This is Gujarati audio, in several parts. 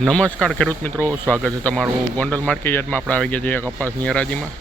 નમસ્કાર ખેડૂત મિત્રો, સ્વાગત છે તમારું ગોંડલ માર્કેટ આપણે આવી ગયા છીએ કપાસની હરાજીમાં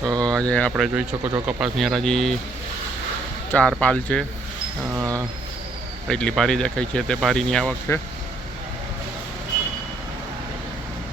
તો આજે આપણે જોઈ શકો છો કપાસની હરાજી ચાર પાલ છે. એટલી ભારી દેખાય છે, તે ભારીની આવક છે.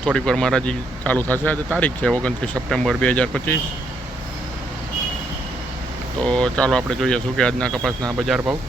થોડીક વારમાં હરાજી ચાલુ થશે. આજે તારીખ છે, ઓગણત્રીસ સપ્ટેમ્બર બે હજાર પચીસ. તો ચાલો આપણે જોઈએ શું કે આજના કપાસના બજાર ભાવ.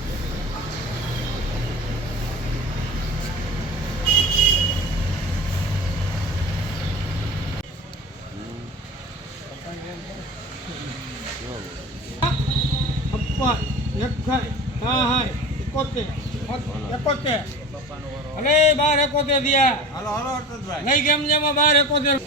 છપ્પન એકસાઠ સાઠ એકોતેર એકોતેર. અરે બાર એકોતેર દિયા નહીં કેમ જેમાં બાર એકોતેર.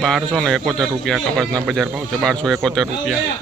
બારસો ને એકોતેર રૂપિયા કપાસના બજાર ભાવ છે બારસો એકોતેર રૂપિયા.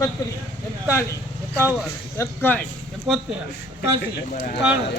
એકત્રીસ એકતાલીસ એકાવન એકાઠ એકોતેર એકાસી એકાણું.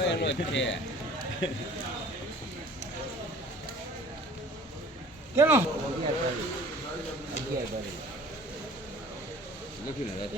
કેનો?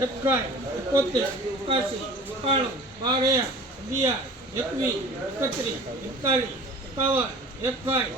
એકોતેર એકાસી એકાણું બાર એક અગિયાર એકવીસ એકત્રીસ એકતાલીસ એકાવન એકાઠ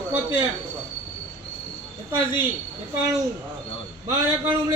એકોતેર એકાસી એકાણું બાર એકાણું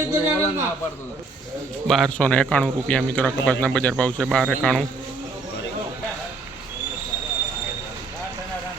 બારસો ને એકાણું રૂપિયા મિત્રો કપાસના બજાર ભાવ છે બાર એકાણું.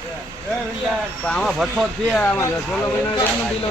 આમાં ભઠ્ઠો જ છે આમાં સોલો મહિનો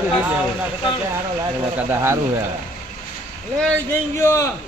કદાચ સારું છે લે જઈ ગયો.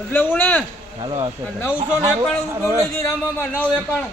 એટલે હું ને ચાલો હશે નવસો ને એકાણું રૂપિયા લઈ રામામાં નવ એકાણું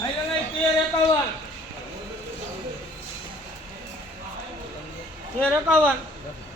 હાલો નહીં, તેર એકાવન તેર એકાવન.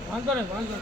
વાંધો નહીં વાંધો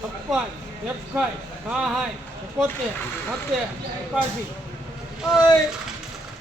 છપ્પન એકસાઈ સાહાઈ એકોતેર સત્તેર એકાસી.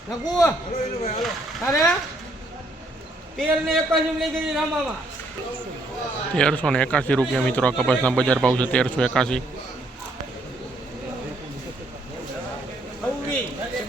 લઘુ અરે તેર? ને એકાસી લઈ ગઈ રામામાં. તેરસો ને એકાસી રૂપિયા મિત્રો કપાસના બજાર ભાવ છે તેરસો એકાસી.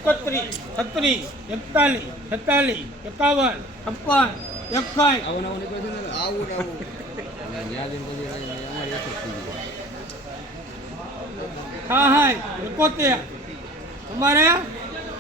એકત્રીસ છત્રીસ એકતાલીસ છેતાલીસ એકાવન છપ્પન એકાઈ આવું આવું નીકળ્યું ને આવું આવું. ત્યાં જઈને પછી અમારી એક જ થઈ ગઈ સાહાઈ એકોતેર. તમારે?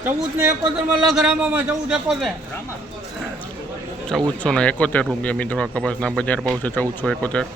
ચૌદ ને એકોતેરમાં લખ રામામાં ચૌદ એકોતેર. ચૌદસો ને એકોતેર રૂપિયા મિત્રો કપાસના બજાર ભાવ છે ચૌદસો એકોતેર.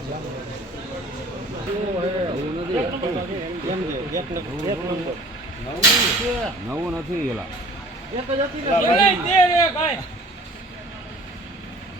નવું નથી. એલા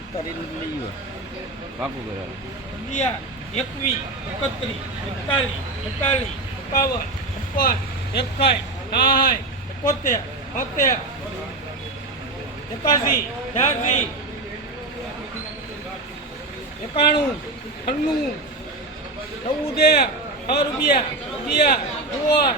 એલાય લઈ ગયો આય પાકું કરે અગિયાર, એકવીસ, એકત્રીસ, એકતાલીસ એકતાલીસ એકાવન છપ્પન એકોતેર સત્તેર એકાસી, છ્યાસી, એકાણું, છન્નું ચૌદ રૂપિયા, અગિયાર સોળ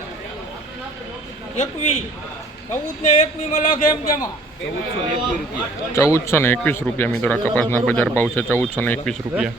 એકવીસ ચૌદસો ને એકવીસ રૂપિયા મિત્રો કપાસના બજાર ભાવ છે ચૌદસો ને એકવીસ રૂપિયા.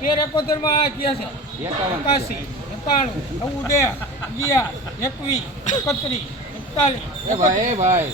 તેર એકોતેરમાં ક્યાં છે. એકાસી એકાણું ચૌદ અગિયાર એકવીસ એકત્રીસ એકતાલીસ એ ભાઈ ભાઈ.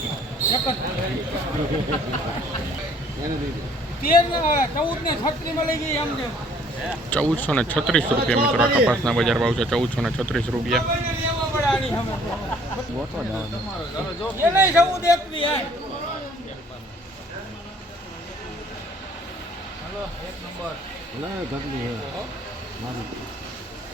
ચૌદસો ને છત્રીસ રૂપિયા મિત્રો કપાસના બજાર ભાવ છે ચૌદસો ને છત્રીસ રૂપિયા.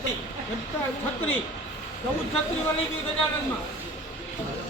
નહીં ચૌદ છત્રી વાળી ગઈ ગજાનંદમાં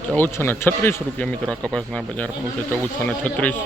ચૌદસો ને છત્રીસ રૂપિયા મિત્રો કપાસના બજાર ભાવ છે ચૌદસો ને છત્રીસ.